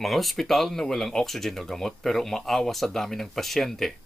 Mga ospital na walang oxygen o gamot pero umaawa sa dami ng pasyente.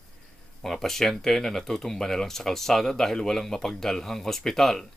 Mga pasyente na natutumba na lang sa kalsada dahil walang mapagdalhang hospital.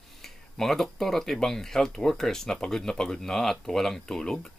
Mga doktor at ibang health workers na pagod na pagod na at walang tulog.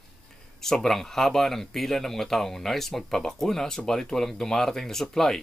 Sobrang haba ng pila ng mga taong nais magpabakuna subalit walang dumarating na supply.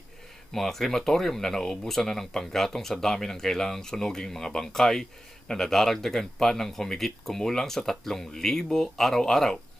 Mga krematorium na nauubusan na ng panggatong sa dami ng kailangang sunuging mga bangkay na nadaragdagan pa ng humigit kumulang sa tatlong libo araw-araw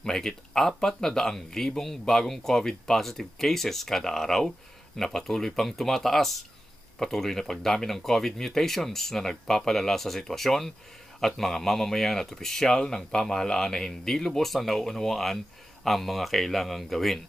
mahigit apat na daang libong bagong COVID positive cases kada araw na patuloy pang tumataas. Patuloy na pagdami ng COVID mutations na nagpapalala sa sitwasyon at mga mamamayan at opisyal ng pamahalaan na hindi lubos na nauunawaan ang mga kailangang gawin.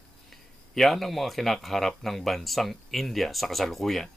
Yan ang mga kinakaharap ng bansang India sa kasalukuyan.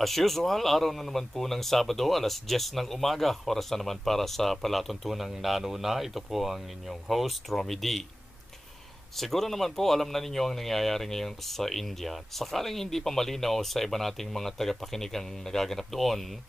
As usual, araw na naman po ng Sabado, alas 10 ng umaga. Oras na naman para sa palatuntunang nanuna. Ito po ang inyong host, Romy D. Siguro naman po alam na ninyo ang nangyayari ngayon sa India. Sakaling hindi pa malinaw sa iba nating mga tagapakinig ang nagaganap doon,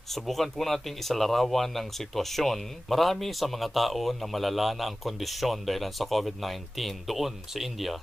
subukan po nating isalarawan ng sitwasyon. Marami sa mga tao na malala na ang kondisyon dahil sa COVID-19 doon sa India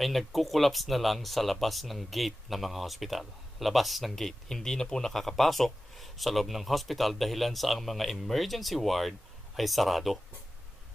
ay nagkukulaps na lang sa labas ng gate ng mga hospital labas ng gate. Hindi na po nakakapasok sa loob ng hospital dahilan sa ang mga emergency ward ay sarado.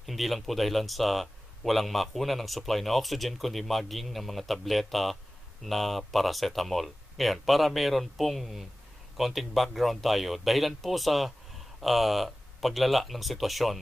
Hindi lang po dahilan sa walang makuna ng supply na oxygen kundi maging ng mga tableta na paracetamol. Ngayon, para meron pong konting background tayo, dahilan po sa uh, paglala ng sitwasyon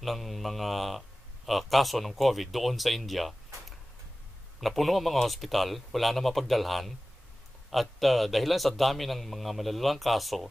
ng mga uh, kaso ng COVID doon sa India, napuno ang mga hospital, wala na mapagdalhan, at uh, dahil sa dami ng mga malalalang kaso,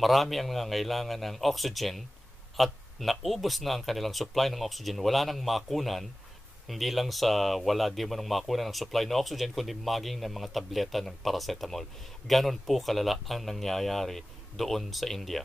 marami ang nangangailangan ng oxygen at naubos na ang kanilang supply ng oxygen. Wala nang makunan, hindi lang sa wala di mo nang makunan ng supply ng oxygen, kundi maging ng mga tableta ng paracetamol. Ganon po kalala ang nangyayari doon sa India.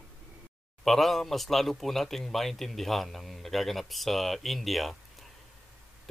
Para mas lalo po nating maintindihan ang nagaganap sa India,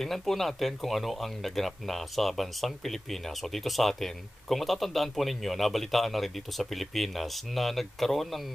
Tingnan po natin kung ano ang naganap na sa bansang Pilipinas o dito sa atin. Kung matatandaan po ninyo, nabalitaan na rin dito sa Pilipinas na nagkaroon ng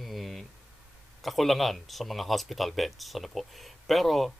kakulangan sa mga hospital beds. Ano po? Pero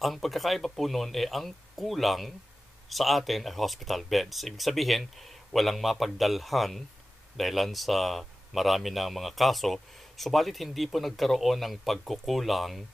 ang pagkakaiba po noon ay eh, ang kulang sa atin ay hospital beds. Ibig sabihin, walang mapagdalhan dahilan sa marami ng mga kaso, subalit hindi po nagkaroon ng pagkukulang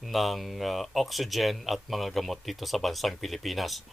ng uh, oxygen at mga gamot dito sa bansang Pilipinas.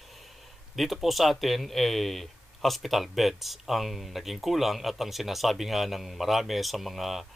Dito po sa atin, eh, hospital beds ang naging kulang at ang sinasabi nga ng marami sa mga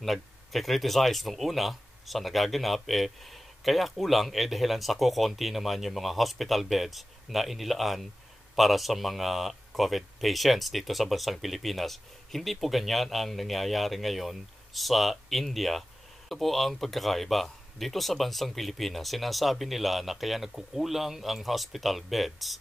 nag-criticize nung una sa nagaganap, eh, kaya kulang eh dahilan sa kukonti naman yung mga hospital beds na inilaan para sa mga COVID patients dito sa bansang Pilipinas. Hindi po ganyan ang nangyayari ngayon sa India. Ito po ang pagkakaiba dito sa bansang Pilipinas, sinasabi nila na kaya nagkukulang ang hospital beds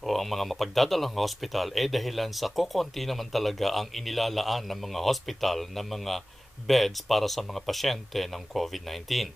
o ang mga mapagdadalang hospital eh dahilan sa kokonti naman talaga ang inilalaan ng mga hospital ng mga beds para sa mga pasyente ng COVID-19.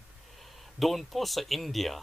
Doon po sa India,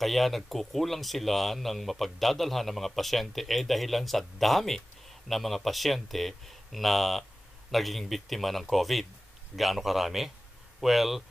kaya nagkukulang sila ng mapagdadalhan ng mga pasyente eh dahilan sa dami ng mga pasyente na naging biktima ng COVID. Gaano karami? Well,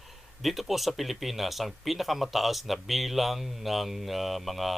dito po sa Pilipinas, ang pinakamataas na bilang ng uh, mga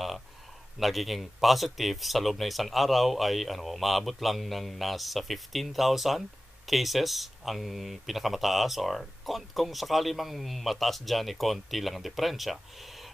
nagiging positive sa loob ng isang araw ay ano, maabot lang ng nasa 15,000 cases ang pinakamataas or kung, kung sakali mang mataas dyan, eh, konti lang ang diferensya.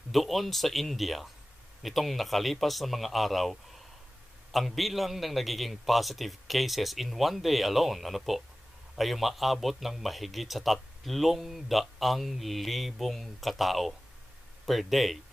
Doon sa India, nitong nakalipas na mga araw, ang bilang ng nagiging positive cases in one day alone, ano po, ay umaabot ng mahigit sa tatlong daang libong katao per day.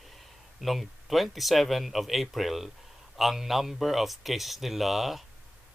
Noong 27 of April, ang number of cases nila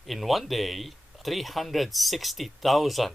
in one day, 360,000.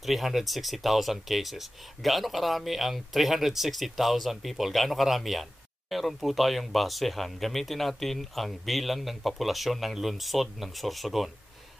360,000 cases. Gaano karami ang 360,000 people? Gaano karami yan? Meron po tayong basehan. Gamitin natin ang bilang ng populasyon ng lunsod ng Sorsogon.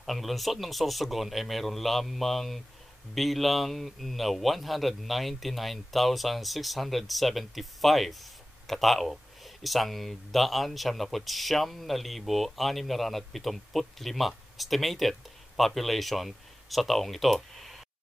Ang lunsod ng Sorsogon ay meron lamang bilang na 199,675 katao. Isang daan siyam na put siyam na libo anim na ranat pitumput lima estimated population sa taong ito.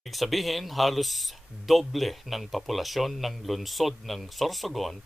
Ibig sabihin, halos doble ng populasyon ng lungsod ng Sorsogon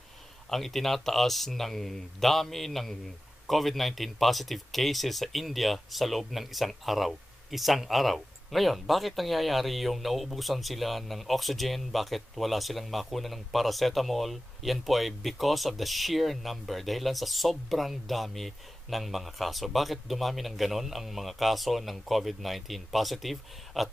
ang itinataas ng dami ng COVID-19 positive cases sa India sa loob ng isang araw. Isang araw. Ngayon, bakit nangyayari yung nauubusan sila ng oxygen? Bakit wala silang makuna ng paracetamol? Yan po ay because of the sheer number, dahilan sa sobrang dami ng mga kaso. Bakit dumami ng ganon ang mga kaso ng COVID-19 positive at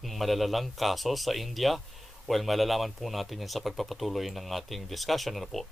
malalalang kaso sa India? Well, malalaman po natin yan sa pagpapatuloy ng ating discussion. Ano po?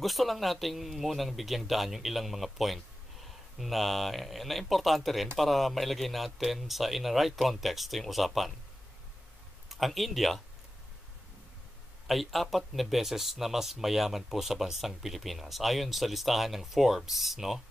Gusto lang nating munang bigyang daan yung ilang mga point na, na importante rin para mailagay natin sa in a right context yung usapan. Ang India ay apat na beses na mas mayaman po sa bansang Pilipinas. Ayon sa listahan ng Forbes, no?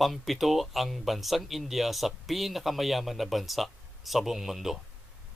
Pampito ang bansang India sa pinakamayaman na bansa sa buong mundo.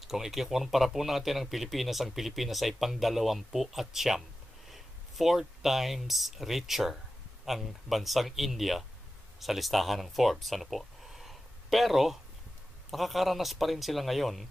Kung ikikumpara po natin ang Pilipinas, ang Pilipinas ay pangdalawampu at siyam. Four times richer ang bansang India sa listahan ng Forbes. Ano po? Pero, nakakaranas pa rin sila ngayon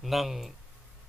ng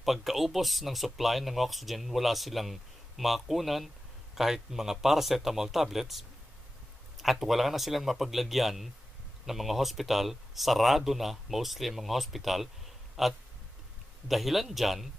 pagkaubos ng supply ng oxygen, wala silang makunan kahit mga paracetamol tablets at wala na silang mapaglagyan ng mga hospital, sarado na mostly ang mga hospital at dahilan dyan,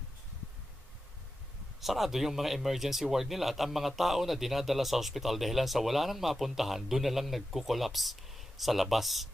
sarado yung mga emergency ward nila at ang mga tao na dinadala sa hospital dahilan sa wala nang mapuntahan, doon na lang nagkukolaps sa labas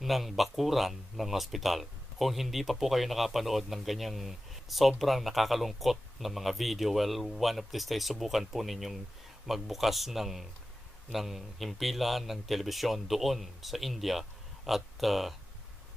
ng bakuran ng hospital. Kung hindi pa po kayo nakapanood ng ganyang sobrang nakakalungkot na mga video, well, one of these days, subukan po ninyong magbukas ng ng himpilan ng telebisyon doon sa India at uh,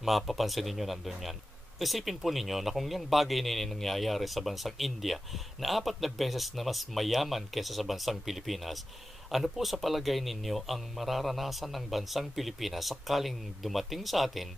mapapansin ninyo nandun yan. Isipin po ninyo na kung yung bagay na yun nangyayari sa bansang India na apat na beses na mas mayaman kaysa sa bansang Pilipinas, ano po sa palagay ninyo ang mararanasan ng bansang Pilipinas sakaling dumating sa atin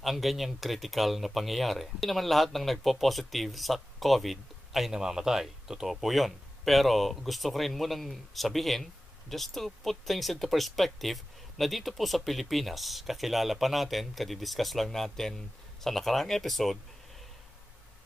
ang ganyang critical na pangyayari? Hindi naman lahat ng nagpo-positive sa COVID ay namamatay. Totoo po yun. Pero gusto ko rin munang sabihin, just to put things into perspective, na dito po sa Pilipinas, kakilala pa natin, kadidiscuss lang natin sa nakaraang episode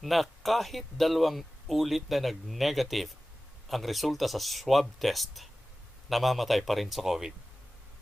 na kahit dalawang ulit na nag-negative ang resulta sa swab test, namamatay pa rin sa COVID.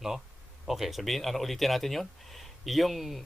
No? Okay, sabihin, ano ulitin natin yon Yung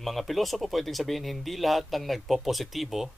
mga pilosopo pwedeng sabihin, hindi lahat ng nagpo-positibo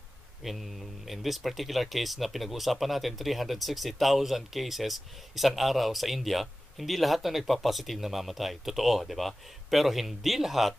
in, in this particular case na pinag-uusapan natin, 360,000 cases isang araw sa India, hindi lahat ng nagpa-positive na mamatay. Totoo, di ba? Pero hindi lahat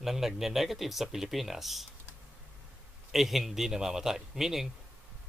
ng nagne-negative sa Pilipinas eh hindi namamatay. Meaning,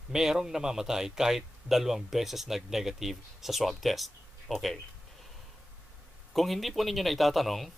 merong namamatay kahit dalawang beses nag-negative sa swab test. Okay. Kung hindi po ninyo na itatanong,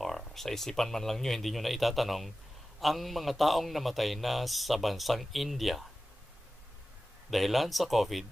or sa isipan man lang nyo, hindi nyo na itatanong, ang mga taong namatay na sa bansang India dahilan sa COVID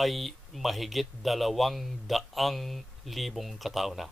ay mahigit dalawang daang libong katao na.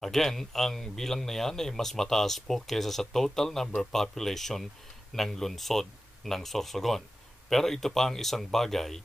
Again, ang bilang na yan ay mas mataas po kaysa sa total number population ng lungsod ng Sorsogon. Pero ito pa ang isang bagay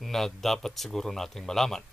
na dapat siguro nating malaman.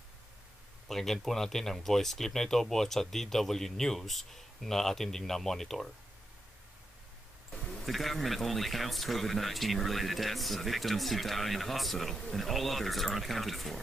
Pakinggan po natin ang voice clip na ito buhat sa DW News na ating ding na-monitor. The government only counts COVID-19 related deaths of victims who die in a hospital and all others are unaccounted for.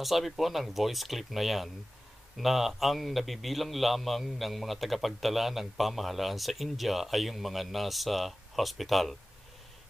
Nasabi po ng voice clip na yan na ang nabibilang lamang ng mga tagapagtala ng pamahalaan sa India ay yung mga nasa hospital.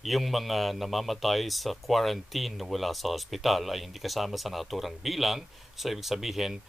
Yung mga namamatay sa quarantine wala sa hospital ay hindi kasama sa naturang bilang. So, ibig sabihin,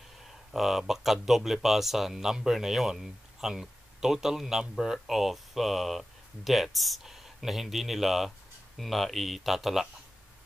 uh, baka doble pa sa number na yon ang total number of uh, deaths na hindi nila na itatala.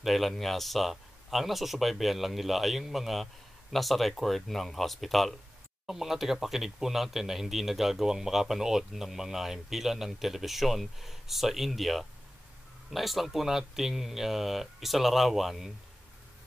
Dahilan nga sa ang nasusubaybayan lang nila ay yung mga nasa record ng hospital. Ang mga tagapakinig po natin na hindi nagagawang makapanood ng mga himpilan ng telebisyon sa India, nais lang po nating uh, isalarawan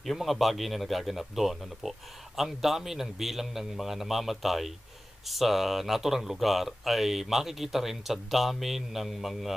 yung mga bagay na nagaganap doon. Ano po? Ang dami ng bilang ng mga namamatay sa naturang lugar ay makikita rin sa dami ng mga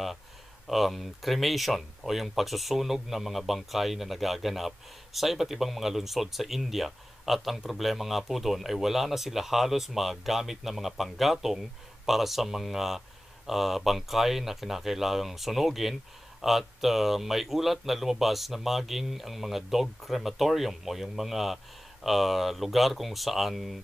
um, cremation o yung pagsusunog ng mga bangkay na nagaganap sa iba't ibang mga lungsod sa India at ang problema nga po doon ay wala na sila halos magamit na mga panggatong para sa mga uh, bangkay na kinakailangang sunugin. At uh, may ulat na lumabas na maging ang mga dog crematorium o yung mga uh, lugar kung saan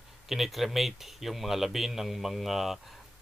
kinikremate yung mga labin ng mga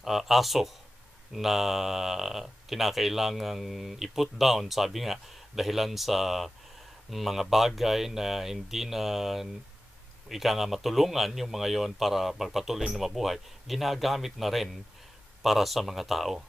uh, aso na kinakailangang i-put down, sabi nga, dahilan sa mga bagay na hindi na ika nga matulungan yung mga yon para magpatuloy na mabuhay, ginagamit na rin para sa mga tao.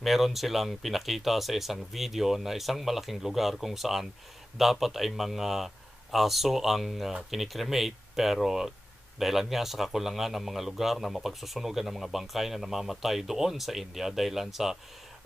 Meron silang pinakita sa isang video na isang malaking lugar kung saan dapat ay mga aso ang uh, kinikremate pero dahilan nga sa kakulangan ng mga lugar na mapagsusunugan ng mga bangkay na namamatay doon sa India dahilan sa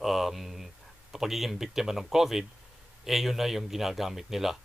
um, pagiging biktima ng COVID, eh yun na yung ginagamit nila.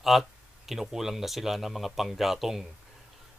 At kinukulang na sila ng mga panggatong.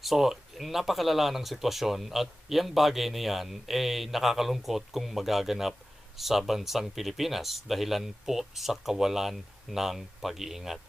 So, napakalala ng sitwasyon at yung bagay na yan eh nakakalungkot kung magaganap sa bansang Pilipinas dahilan po sa kawalan ng pag-iingat.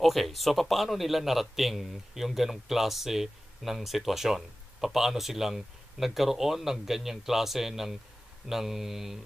Okay, so paano nila narating yung ganong klase ng sitwasyon. Papaano silang nagkaroon ng ganyang klase ng ng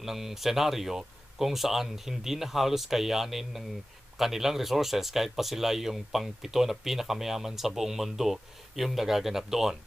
ng senaryo kung saan hindi na halos kayanin ng kanilang resources kahit pa sila yung pangpito na pinakamayaman sa buong mundo yung nagaganap doon.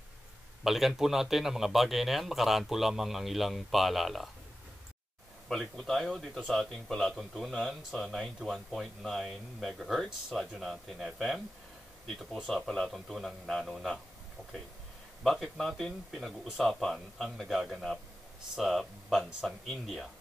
Balikan po natin ang mga bagay na yan, makaraan po lamang ang ilang paalala. Balik po tayo dito sa ating palatuntunan sa 91.9 MHz, radyo natin FM, dito po sa palatuntunan Nano na. Okay. Bakit natin pinag-uusapan ang nagaganap sa bansang India?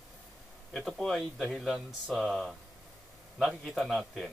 Ito po ay dahilan sa nakikita natin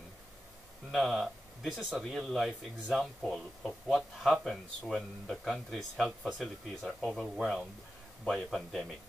na this is a real life example of what happens when the country's health facilities are overwhelmed by a pandemic.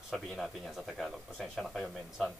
Sabihin natin yan sa Tagalog. Pasensya na kayo minsan.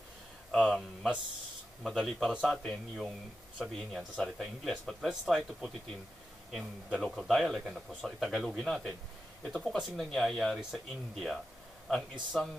Um, mas madali para sa atin yung sabihin yan sa salita Ingles. But let's try to put it in in the local dialect, ano po, sa Itagalogin natin, ito po kasing nangyayari sa India, ang isang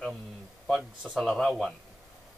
um, pagsasalarawan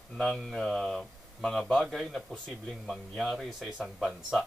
ng uh, mga bagay na posibleng mangyari sa isang bansa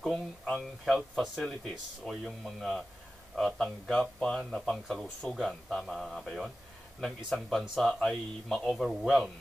kung ang health facilities o yung mga uh, tanggapan na pangkalusugan, tama ba yun, ng isang bansa ay ma-overwhelm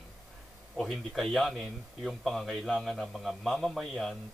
o hindi kayanin yung pangangailangan ng mga mamamayan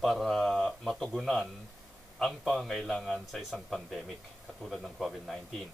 para matugunan ang pangangailangan sa isang pandemic katulad ng COVID-19.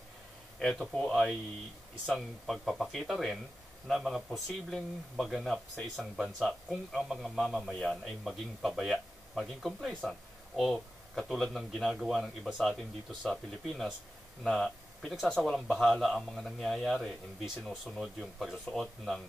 Ito po ay isang pagpapakita rin na mga posibleng maganap sa isang bansa kung ang mga mamamayan ay maging pabaya, maging complacent o katulad ng ginagawa ng iba sa atin dito sa Pilipinas na pinagsasawalang bahala ang mga nangyayari, hindi sinusunod yung pagsusuot ng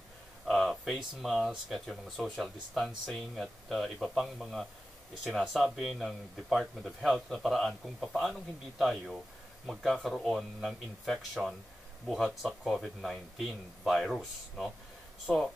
uh, face mask at yung mga social distancing at uh, iba pang mga sinasabi ng Department of Health na paraan kung paano hindi tayo magkakaroon ng infection buhat sa COVID-19 virus. No? So,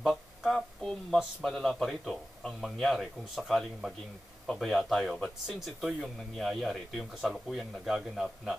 baka po mas malala pa rito ang mangyari kung sakaling maging pabaya tayo. But since ito yung nangyayari, ito yung kasalukuyang nagaganap na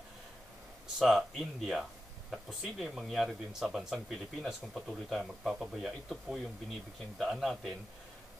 sa India, na posibleng mangyari din sa bansang Pilipinas kung patuloy tayo magpapabaya, ito po yung binibigyang daan natin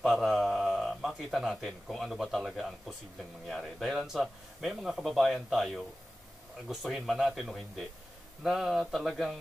para makita natin kung ano ba talaga ang posibleng mangyari. Dahil sa may mga kababayan tayo, gustuhin man natin o hindi, na talagang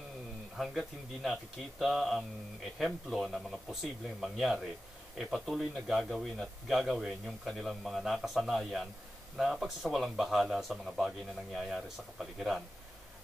hanggat hindi nakikita ang ehemplo ng mga posibleng mangyari, eh patuloy na gagawin at gagawin yung kanilang mga nakasanayan na pagsasawalang bahala sa mga bagay na nangyayari sa kapaligiran.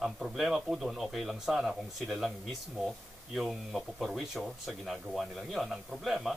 Ang problema po doon, okay lang sana kung sila lang mismo yung mapuperwisyo sa ginagawa nilang yon. Ang problema,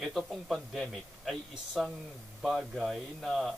ito pong pandemic ay isang bagay na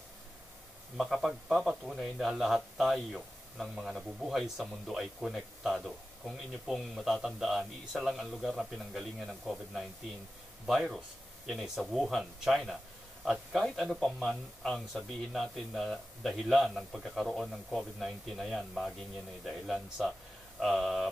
makapagpapatunay na lahat tayo ng mga nabubuhay sa mundo ay konektado. Kung inyo pong matatandaan, iisa lang ang lugar na pinanggalingan ng COVID-19 virus. Yan ay sa Wuhan, China. At kahit ano pa man ang sabihin natin na dahilan ng pagkakaroon ng COVID-19 na yan, maging yan ay dahilan sa uh,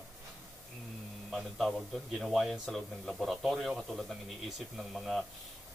um, anong tawag doon, ginawa yan sa loob ng laboratorio, katulad ng iniisip ng mga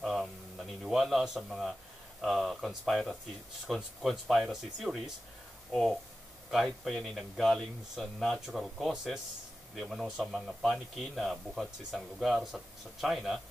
um, naniniwala sa mga uh, conspiracy, cons- conspiracy theories, o kahit pa yan ay nanggaling sa natural causes, di umano sa mga paniki na buhat sa isang lugar sa, sa China,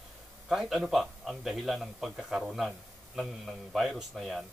kahit ano pa ang dahilan ng pagkakaronan ng, ng virus na yan,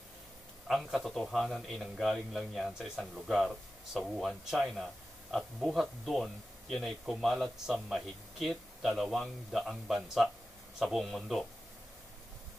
ang katotohanan ay nanggaling lang yan sa isang lugar sa Wuhan, China, at buhat doon yan ay kumalat sa mahigit dalawang daang bansa sa buong mundo.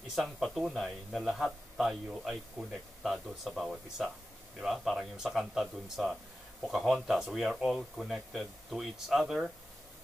Isang patunay na lahat tayo ay konektado sa bawat isa. Di ba? Parang yung sa kanta dun sa Pocahontas, we are all connected to each other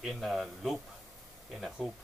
in a loop, in a hoop,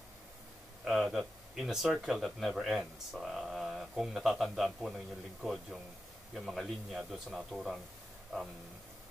uh, that in a circle that never ends. Uh, kung natatandaan po ng inyong lingkod yung yung mga linya doon sa naturang um,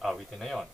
awitin na yon.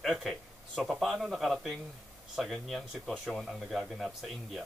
Okay, so paano nakarating sa ganyang sitwasyon ang nagaganap sa India?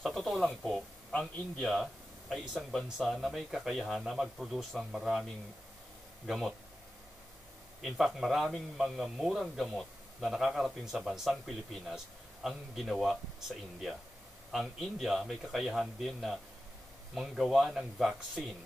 Sa totoo lang po, ang India ay isang bansa na may kakayahan na mag-produce ng maraming gamot In fact, maraming mga murang gamot na nakakarating sa bansang Pilipinas ang ginawa sa India. Ang India may kakayahan din na manggawa ng vaccine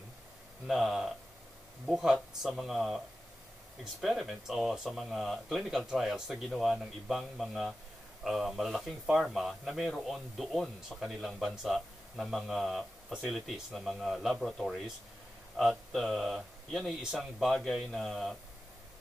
na buhat sa mga experiments o sa mga clinical trials na ginawa ng ibang mga uh, malalaking pharma na mayroon doon sa kanilang bansa ng mga facilities, ng mga laboratories. At uh, yan ay isang bagay na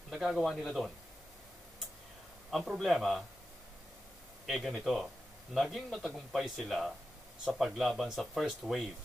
nagagawa nila doon. Ang problema, eh ganito, naging matagumpay sila sa paglaban sa first wave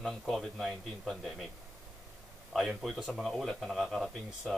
ng COVID-19 pandemic. Ayon po ito sa mga ulat na nakakarating sa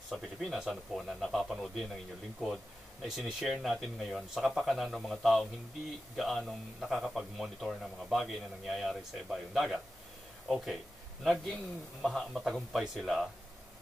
sa Pilipinas, ano po, na napapanood din ng inyong lingkod, na isinishare natin ngayon sa kapakanan ng mga taong hindi gaanong nakakapag-monitor ng mga bagay na nangyayari sa ibayong dagat. Okay, naging matagumpay sila,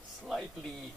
slightly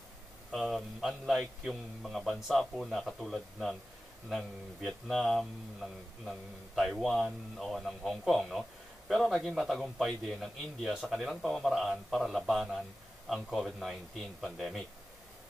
um, unlike yung mga bansa po na katulad ng ng Vietnam, ng ng Taiwan o ng Hong Kong, no? Pero naging matagumpay din ng India sa kanilang pamamaraan para labanan ang COVID-19 pandemic.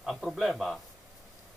Ang problema,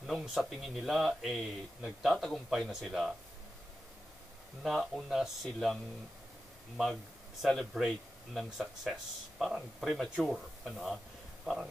nung sa tingin nila eh nagtatagumpay na sila, nauna silang mag-celebrate ng success. Parang premature, ano? Parang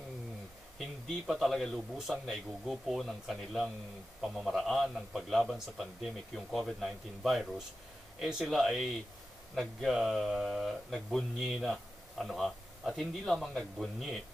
hindi pa talaga lubusang naigugupo ng kanilang pamamaraan ng paglaban sa pandemic, yung COVID-19 virus, eh sila ay nag, uh, nagbunyi na. Ano ha? At hindi lamang nagbunyi,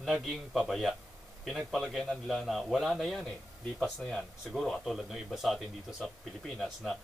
naging pabaya. Pinagpalagay na nila na wala na yan eh, lipas na yan. Siguro katulad ng iba sa atin dito sa Pilipinas na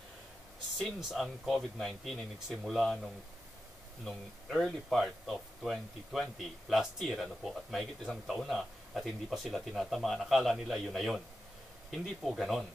since ang COVID-19 ay nagsimula nung nung early part of 2020, last year, ano po, at mahigit isang taon na, at hindi pa sila tinatamaan. Akala nila yun na yun. Hindi po ganon.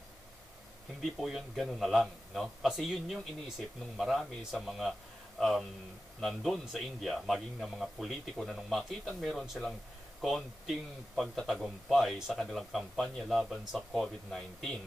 Hindi po yun ganon na lang. No? Kasi yun yung iniisip ng marami sa mga um, nandun sa India, maging ng mga politiko na nung makita meron silang konting pagtatagumpay sa kanilang kampanya laban sa COVID-19,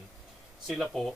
sila po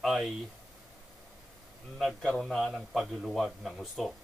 ay nagkaroon na ng pagluluwag ng gusto.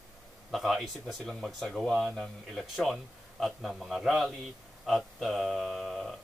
Nakaisip na silang magsagawa ng eleksyon at ng mga rally at uh,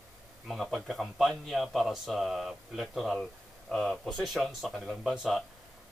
mga pagkakampanya para sa electoral uh, positions sa kanilang bansa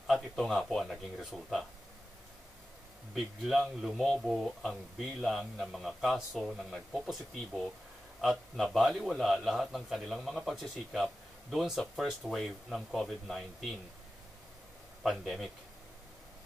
at ito nga po ang naging resulta. Biglang lumobo ang bilang ng mga kaso ng nagpo-positibo at nabaliwala lahat ng kanilang mga pagsisikap doon sa first wave ng COVID-19 pandemic.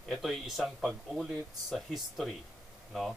Ito ay isang pag-ulit sa history, no?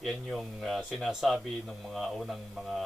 Yan yung uh, sinasabi ng mga unang mga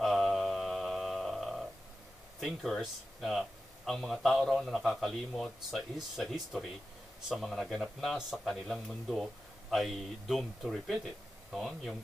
uh, thinkers na ang mga tao raw na nakakalimot sa, is, sa history sa mga naganap na sa kanilang mundo ay doomed to repeat it. No? Yung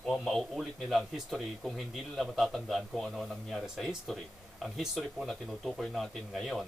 o mauulit nila ang history kung hindi nila matatandaan kung ano nangyari sa history. Ang history po na tinutukoy natin ngayon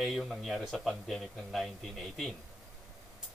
ay yung nangyari sa pandemic ng 1918.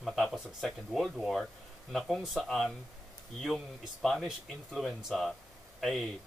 Matapos ang Second World War na kung saan yung Spanish influenza ay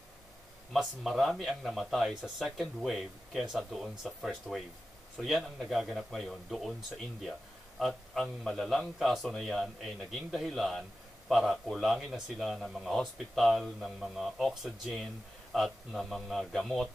mas marami ang namatay sa second wave kesa doon sa first wave. So yan ang nagaganap ngayon doon sa India. At ang malalang kaso na yan ay naging dahilan para kulangin na sila ng mga hospital, ng mga oxygen at ng mga gamot.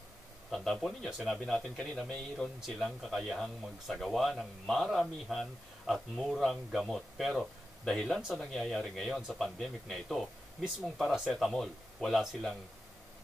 Tandaan po ninyo, sinabi natin kanina, mayroon silang kakayahang magsagawa ng maramihan at murang gamot. Pero dahilan sa nangyayari ngayon sa pandemic na ito, mismong paracetamol, wala silang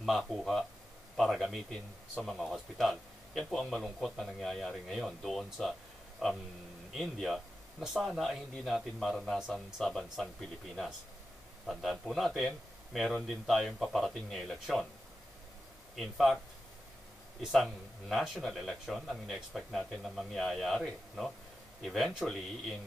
makuha para gamitin sa mga hospital. Yan po ang malungkot na nangyayari ngayon doon sa um, India na sana ay hindi natin maranasan sa bansang Pilipinas. Tandaan po natin, meron din tayong paparating na eleksyon. In fact, isang national election ang ina-expect natin na mangyayari, no? Eventually, in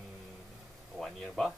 one year ba?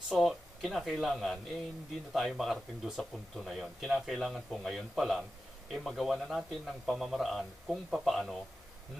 So, kinakailangan, eh, hindi na tayo makarating doon sa punto na yon. Kinakailangan po ngayon pa lang, eh, magawa na natin ng pamamaraan kung papaano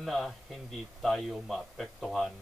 na hindi tayo maapektuhan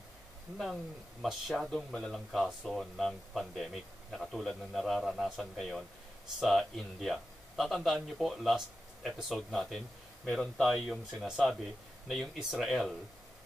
ng masyadong malalang kaso ng pandemic na katulad ng nararanasan ngayon sa India. Tatandaan niyo po, last episode natin, meron tayong sinasabi na yung Israel,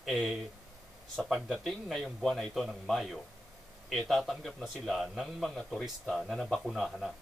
eh, sa pagdating ngayong buwan na ito ng Mayo, eh, tatanggap na sila ng mga turista na nabakunahan na.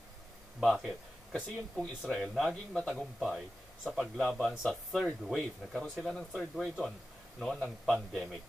Bakit? Kasi yun pong Israel, naging matagumpay sa paglaban sa third wave. Nagkaroon sila ng third wave doon, no, ng pandemic.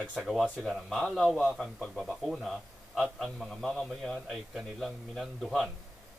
Nagsagawa sila ng malawakang pagbabakuna at ang mga mamamayan ay kanilang minanduhan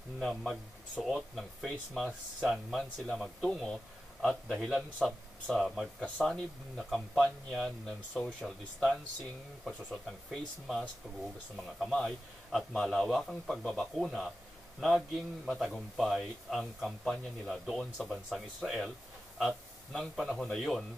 na magsuot ng face mask saan man sila magtungo at dahilan sa sa magkasanib na kampanya ng social distancing, pagsusot ng face mask, paghuhugas ng mga kamay, at malawakang pagbabakuna, naging matagumpay ang kampanya nila doon sa bansang Israel at ng panahon na yon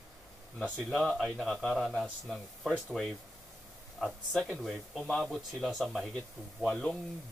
na sila ay nakakaranas ng first wave at second wave, umabot sila sa mahigit 800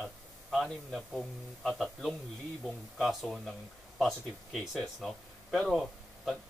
at 6 na pong at 3,000 kaso ng positive cases. No? Pero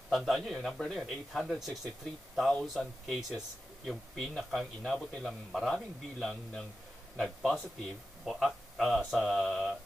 tandaan nyo yung number na yun, 863,000 cases yung pinakang inabot nilang maraming bilang ng nag-positive o uh, sa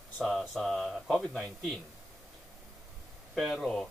sa sa COVID-19. Pero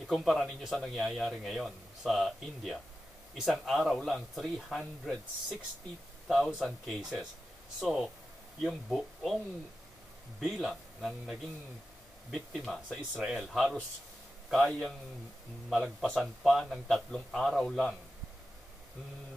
ikumpara ninyo sa nangyayari ngayon sa India, isang araw lang 360,000 cases. So, yung buong bilang ng naging biktima sa Israel halos kayang malagpasan pa ng tatlong araw lang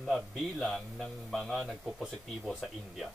na bilang ng mga nagpo-positibo sa India.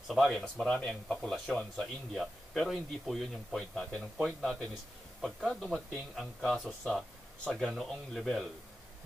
Sa bagay, mas marami ang populasyon sa India, pero hindi po yun yung point natin. Ang point natin is, pagka dumating ang kaso sa, sa ganoong level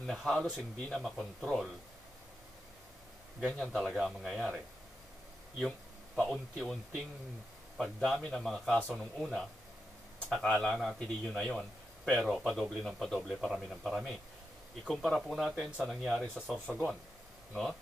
na halos hindi na makontrol, ganyan talaga ang mangyayari. Yung paunti-unting pagdami ng mga kaso nung una, akala natin yun na yon pero padoble ng padoble, parami ng parami. Ikumpara po natin sa nangyari sa Sorsogon. No?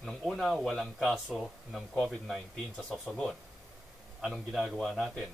Nung una, walang kaso ng COVID-19 sa Sorsogon. Anong ginagawa natin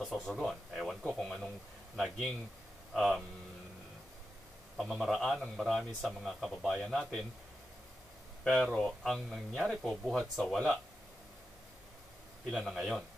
sa Sorsogon? Ewan ko kung anong naging um, pamamaraan ng marami sa mga kababayan natin. Pero ang nangyari po buhat sa wala. Ilan na ngayon?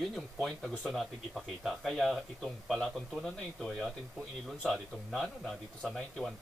Yun yung point na gusto nating ipakita. Kaya itong palatuntunan na ito ay atin pong inilunsad, itong nano na dito sa 91.9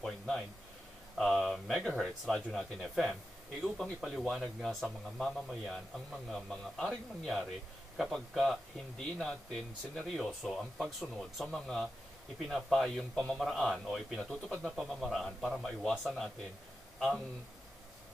uh, megahertz radyo natin FM, e upang ipaliwanag nga sa mga mamamayan ang mga mga aring mangyari kapag ka hindi natin sineryoso ang pagsunod sa mga ipinapayong pamamaraan o ipinatutupad na pamamaraan para maiwasan natin ang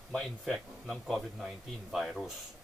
ma-infect ng COVID-19 virus.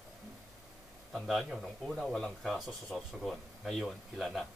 Tandaan nyo, nung una walang kaso sa Sorsogon. Ngayon, ilan na.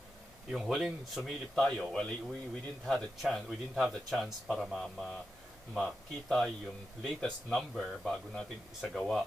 Yung huling sumilip tayo, well, we, we didn't have the chance, we didn't have the chance para ma, ma, makita yung latest number bago natin isagawa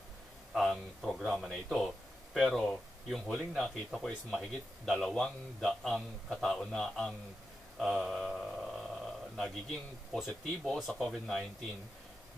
ang programa na ito. Pero yung huling nakita ko is mahigit dalawang daang katao na ang uh, nagiging positibo sa COVID-19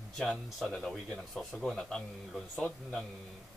dyan sa lalawigan ng Sorsogon at ang lungsod ng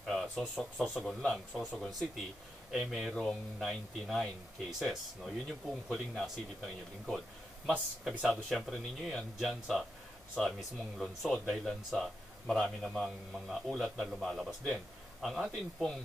uh, Sorsogon lang, Sorsogon City, eh mayroong 99 cases. No? Yun yung pong huling nasilip ng inyong lingkod. Mas kabisado siyempre ninyo yan dyan sa, sa mismong lungsod dahil sa marami namang mga ulat na lumalabas din. Ang atin pong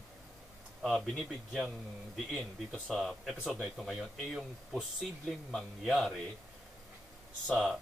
uh, binibigyang diin dito sa episode na ito ngayon ay yung posibleng mangyari sa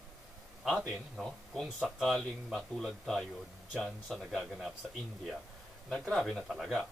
atin, no, kung sakaling matulad tayo dyan sa nagaganap sa India, na grabe na talaga.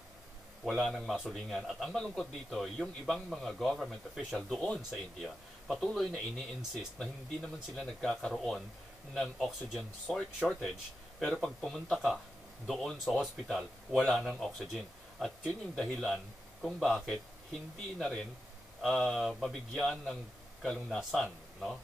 Wala nang masulingan. At ang malungkot dito, yung ibang mga government official doon sa India, patuloy na ini-insist na hindi naman sila nagkakaroon ng oxygen shortage, pero pag pumunta ka doon sa hospital, wala nang oxygen. At yun yung dahilan kung bakit hindi na rin uh, mabigyan ng kalunasan no?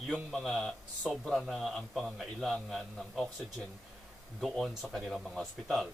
Yung mga sobra na ang pangangailangan ng oxygen doon sa kanilang mga ospital.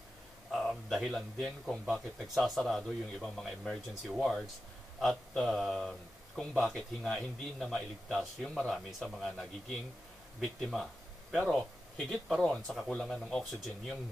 Um, dahilan din kung bakit nagsasarado yung ibang mga emergency wards at uh, kung bakit hinga hindi na mailigtas yung marami sa mga nagiging biktima. Pero higit pa ron sa kakulangan ng oxygen, yung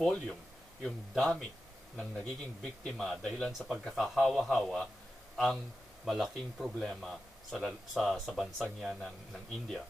volume, yung dami ng nagiging biktima dahilan sa pagkakahawa-hawa ang malaking problema sa, sa, sa bansang yan ng, ng India.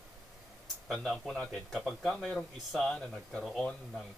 Tandaan po natin, kapag ka mayroong isa na nagkaroon ng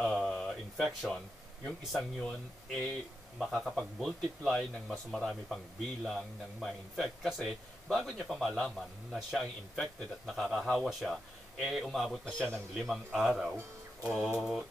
uh, infection, yung isang yun, eh, makakapag-multiply ng mas marami pang bilang ng may infect kasi bago niya pa malaman na siya ay infected at nakakahawa siya, eh umabot na siya ng limang araw o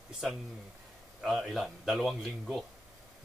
isang uh, ilan, dalawang linggo,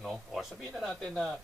no? Or sabihin na natin na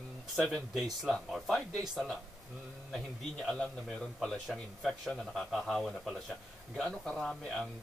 mm, seven days lang or five days na lang mm, na hindi niya alam na meron pala siyang infection na nakakahawa na pala siya. Gaano karami ang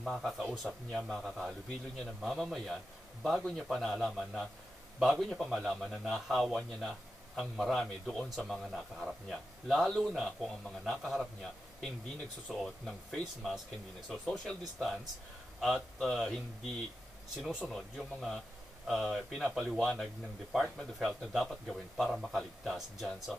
makakausap niya, makakahalubilo niya ng mamamayan bago niya pa nalaman na bago niya pa malaman na nahawa niya na ang marami doon sa mga nakaharap niya. Lalo na kung ang mga nakaharap niya hindi nagsusuot ng face mask, hindi nagso-social distance, at uh, hindi sinusunod yung mga uh, pinapaliwanag ng Department of Health na dapat gawin para makaligtas dyan sa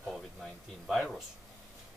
COVID-19 virus.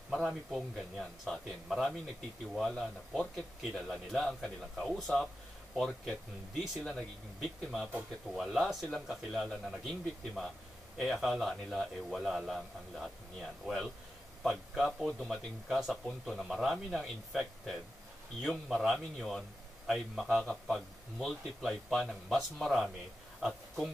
Marami pong ganyan sa atin. Maraming nagtitiwala na porket kilala nila ang kanilang kausap, porket hindi sila nagiging biktima, porket wala silang kakilala na naging biktima, eh akala nila eh wala lang ang lahat niyan. Well, pagka po dumating ka sa punto na marami nang infected, yung maraming yon ay makakapag-multiply pa ng mas marami at kung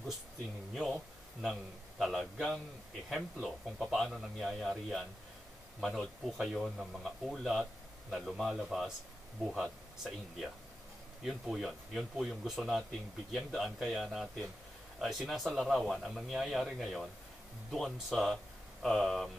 gusto niyo ng talagang ehemplo kung paano nangyayari yan, manood po kayo ng mga ulat na lumalabas buhat sa India. Yun po yun. Yun po yung gusto nating bigyang daan kaya natin uh, sinasalarawan ang nangyayari ngayon doon sa um,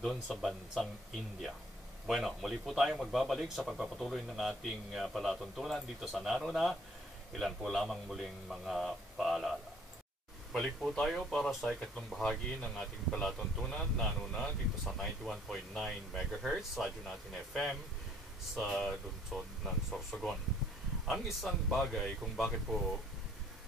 doon sa bansang India. Bueno, muli po tayong magbabalik sa pagpapatuloy ng ating uh, palatuntunan dito sa Nano na ilan po lamang muling mga paalala. Balik po tayo para sa ikatlong bahagi ng ating palatuntunan Nano na dito sa 91.9 MHz sa natin FM sa lungsod ng Sorsogon. Ang isang bagay kung bakit po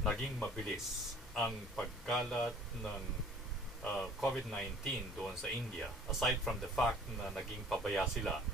naging mabilis ang pagkalat ng uh, COVID-19 doon sa India, aside from the fact na naging pabaya sila,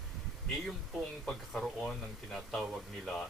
eh pong pagkakaroon ng tinatawag nila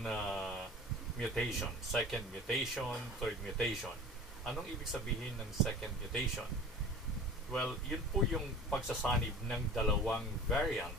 na mutation, second mutation, third mutation. Anong ibig sabihin ng second mutation? Well, yun po yung pagsasanib ng dalawang variant,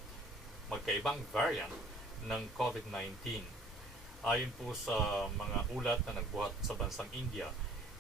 magkaibang variant ng COVID-19 ayon po sa mga ulat na nagbuhat sa bansang India,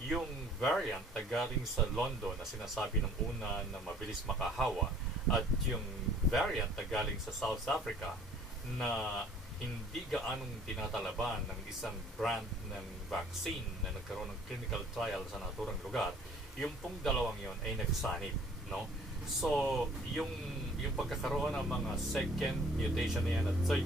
yung variant na galing sa London na sinasabi ng una na mabilis makahawa at yung variant na galing sa South Africa na hindi gaanong tinatalaban ng isang brand ng vaccine na nagkaroon ng clinical trial sa naturang lugar, yung pong dalawang yon ay nagsanib. No? So, yung, yung pagkakaroon ng mga second mutation na yan at third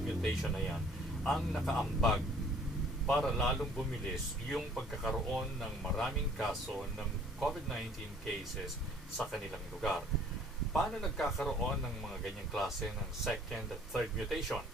mutation na yan, ang nakaambag para lalong bumilis yung pagkakaroon ng maraming kaso ng COVID-19 cases sa kanilang lugar. Paano nagkakaroon ng mga ganyang klase ng second at third mutation?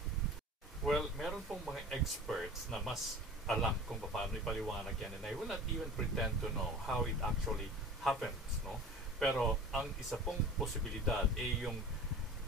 Well, meron pong mga experts na mas alam kung paano ipaliwanag yan and I will not even pretend to know how it actually happens. No? Pero ang isa pong posibilidad ay yung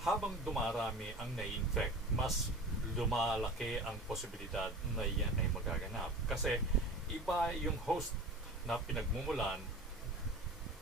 habang dumarami ang na-infect, mas lumalaki ang posibilidad na yan ay magaganap. Kasi iba yung host na pinagmumulan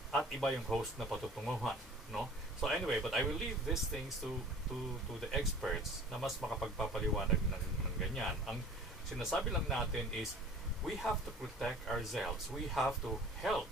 at iba yung host na patutunguhan. No? So anyway, but I will leave these things to to to the experts na mas makapagpapaliwanag ng, ng ganyan. Ang sinasabi lang natin is we have to protect ourselves. We have to help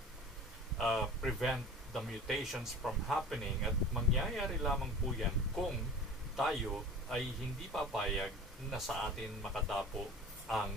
uh, prevent the mutations from happening at mangyayari lamang po yan kung tayo ay hindi papayag na sa atin makatapo ang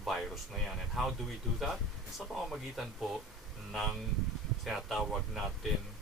virus na yan. And how do we do that? Sa pamamagitan po ng sinatawag natin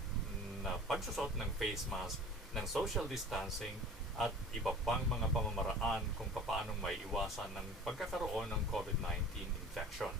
na pagsusot ng face mask, ng social distancing, at iba pang mga pamamaraan kung paano may iwasan ng pagkakaroon ng COVID-19 infection.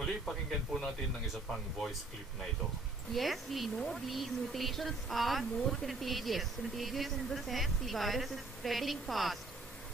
Muli, pakinggan po natin ng isa pang voice clip na ito. Yes, we know these mutations are more contagious. Contagious in the sense the virus is spreading fast.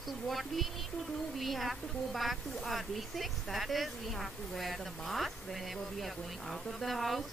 So what we need to do, we have to go back to our basics. That is, we have to wear the mask whenever we are going out of the house.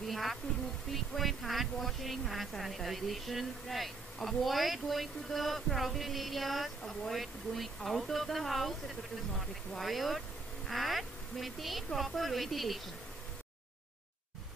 We have to do frequent hand washing, hand sanitization. Right. Avoid going to the crowded areas, avoid going out of the house if it is not required, and maintain proper ventilation.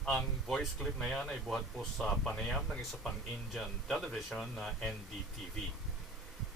Ang voice clip na yan ay buhat po sa panayam ng isa pang Indian television na NDTV.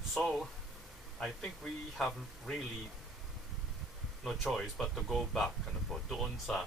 So, I think we have really no choice but to go back ano po, doon sa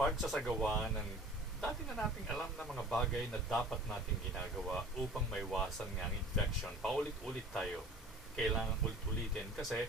pagsasagawa ng dati na nating alam na mga bagay na dapat nating ginagawa upang maiwasan nga ang infection. Paulit-ulit tayo. Kailangan ulit-ulitin kasi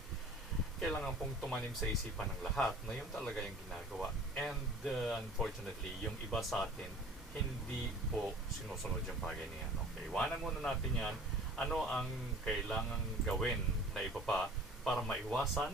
kailangan pong tumanim sa isipan ng lahat na yun talaga yung ginagawa. And uh, unfortunately, yung iba sa atin, hindi po sinusunod yung bagay na. Okay, iwanan muna natin yan. Ano ang kailangan gawin na iba pa para maiwasan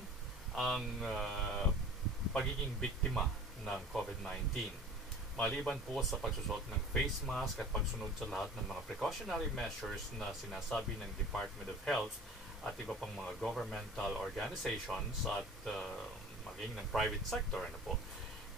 ang uh, pagiging biktima ng COVID-19. Maliban po sa pagsusot ng face mask at pagsunod sa lahat ng mga precautionary measures na sinasabi ng Department of Health at iba pang mga governmental organizations at uh, maging ng private sector ano po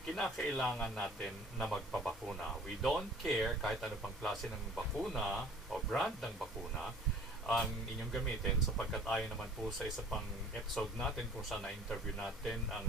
kinakailangan natin na magpabakuna. We don't care kahit ano pang klase ng bakuna o brand ng bakuna ang inyong gamitin sapagkat ayon naman po sa isa pang episode natin kung saan na-interview natin ang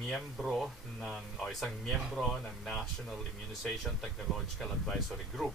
miyembro ng o isang miyembro ng National Immunization Technological Advisory Group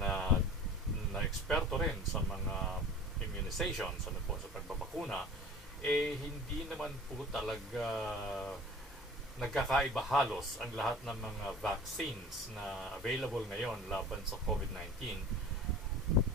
na na eksperto rin sa mga immunizations ano po sa pagbabakuna eh hindi naman po talaga nagkakaiba halos ang lahat ng mga vaccines na available ngayon laban sa COVID-19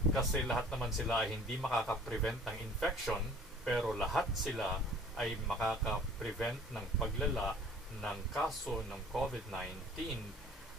kasi lahat naman sila ay hindi makaka-prevent ng infection pero lahat sila ay makaka-prevent ng paglala ng kaso ng COVID-19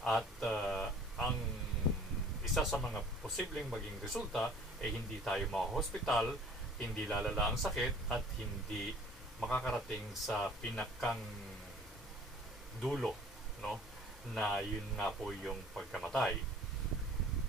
at uh, ang isa sa mga posibleng maging resulta ay hindi tayo hospital hindi lalala ang sakit at hindi makakarating sa pinakang dulo no? Na yun nga po yung pagkamatay.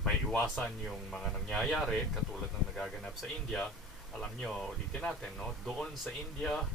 May iwasan yung mga nangyayari katulad ng nagaganap sa India alam nyo ulitin natin no? Doon sa India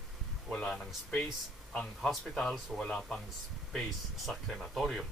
wala ng space ang hospitals wala pang space sa crematorium.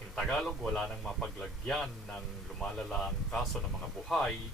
In Tagalog wala nang mapaglagyan ng lumalalang kaso ng mga buhay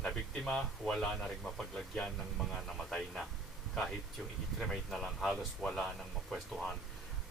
na biktima wala na rin mapaglagyan ng mga namatay na. Kahit yung i-cremate na lang halos wala nang mapwestuhan.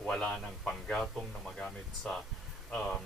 Wala nang panggatong na magamit sa um,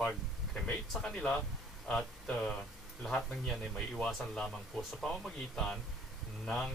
pag-cremate sa kanila at uh, lahat ng yan ay may iwasan lamang po sa pamamagitan ng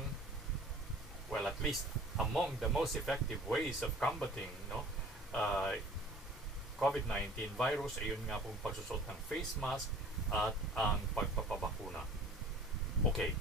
well at least among the most effective ways of combating no uh, COVID-19 virus ayun nga pong pagsusot ng face mask at ang pagpapabakuna. Okay,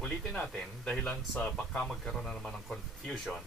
ulitin natin dahilan sa baka magkaroon na naman ng confusion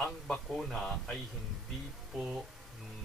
ang bakuna ay hindi po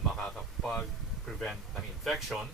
makakapag-prevent ng infection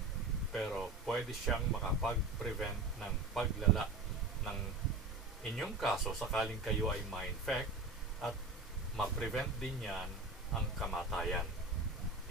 pero pwede siyang makapag-prevent ng paglala ng inyong kaso sakaling kayo ay ma-infect at ma-prevent din yan ang kamatayan.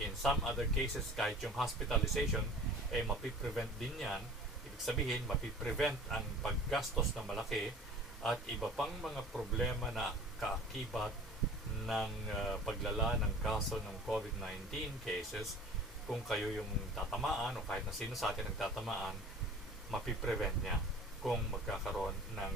In some other cases, kahit yung hospitalization, eh mapiprevent din yan. Ibig sabihin, mapiprevent ang paggastos na malaki at iba pang mga problema na kaakibat ng uh, paglala ng kaso ng COVID-19 cases kung kayo yung tatamaan o kahit na sino sa atin ang tatamaan, mapiprevent niya kung magkakaroon ng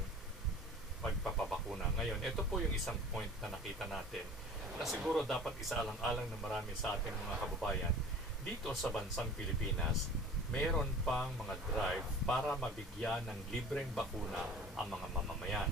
pagpapabakuna. Ngayon, ito po yung isang point na nakita natin na siguro dapat isaalang-alang ng marami sa ating mga kababayan. Dito sa bansang Pilipinas, meron pang mga drive para mabigyan ng libreng bakuna ang mga mamamayan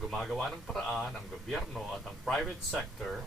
gumagawa ng paraan ang gobyerno at ang private sector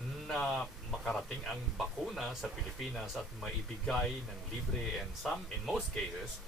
na makarating ang bakuna sa Pilipinas at maibigay ng libre and some, in most cases,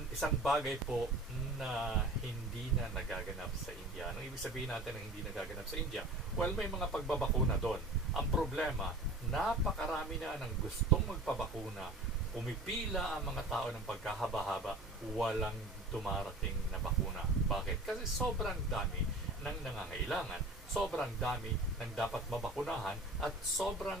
isang bagay po na hindi na nagaganap sa India. Anong ibig sabihin natin na hindi nagaganap sa India? Well, may mga pagbabakuna doon. Ang problema, napakarami na ng gustong magpabakuna, pumipila ang mga tao ng pagkahaba-haba, walang dumarating na bakuna. Bakit? Kasi sobrang dami ng nangangailangan, sobrang dami ng dapat mabakunahan, at sobrang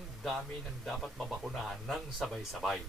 dami ng dapat mabakunahan ng sabay-sabay.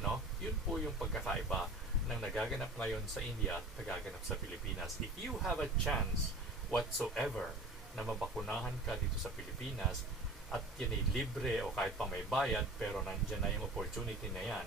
No? Yun po yung pagkakaiba ng nagaganap ngayon sa India at nagaganap sa Pilipinas. If you have a chance whatsoever na mabakunahan ka dito sa Pilipinas, at yan ay libre o kahit pa may bayad pero nandyan na yung opportunity na yan,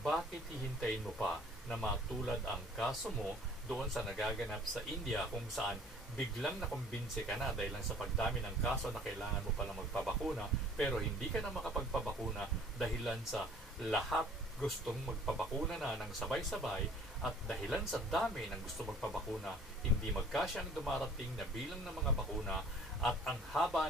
bakit hihintayin mo pa na matulad ang kaso mo doon sa nagaganap sa India kung saan biglang nakumbinsi ka na dahil lang sa pagdami ng kaso na kailangan mo pala magpabakuna pero hindi ka na makapagpabakuna dahilan sa lahat gustong magpabakuna na ng sabay-sabay at dahilan sa dami ng gusto magpabakuna, hindi magkasya ang dumarating na bilang ng mga bakuna at ang haba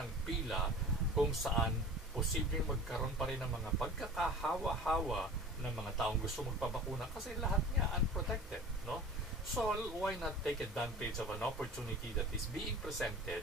ng pila kung saan posibleng magkaroon pa rin ng mga pagkakahawa-hawa ng mga taong gusto magpabakuna kasi lahat nga unprotected, no? So, why not take advantage of an opportunity that is being presented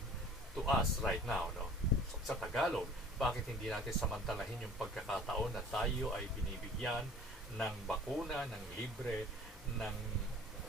to us right now, no? So, sa Tagalog, bakit hindi natin samantalahin yung pagkakataon na tayo ay binibigyan ng bakuna, ng libre, ng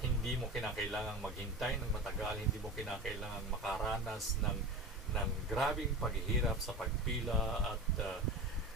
hindi mo kinakailangang maghintay ng matagal, hindi mo kinakailangang makaranas ng ng grabing paghihirap sa pagpila at uh,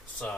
sa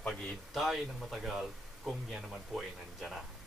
paghihintay ng matagal kung yan naman po ay nandyan na.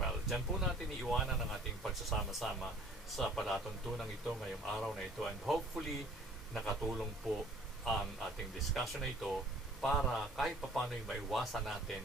Well, dyan po natin iiwanan ang ating pagsasama-sama sa palatuntunan ito ngayong araw na ito and hopefully nakatulong po ang ating discussion na ito para kahit papano yung maiwasan natin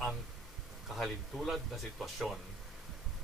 ang kahalintulad na sitwasyon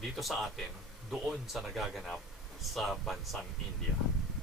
dito sa atin doon sa nagaganap sa bansang India.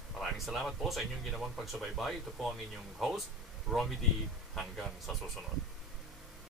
Maraming salamat po sa inyong ginawang pagsubaybay. Ito po ang inyong host, Romy D. Hanggang sa susunod.